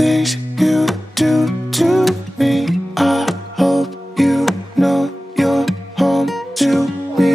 things you do to me. I hope you know you're home to me.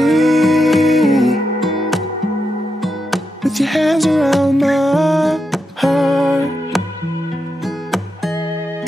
With your hands around my heart.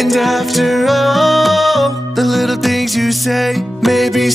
And after all, the little things you say maybe.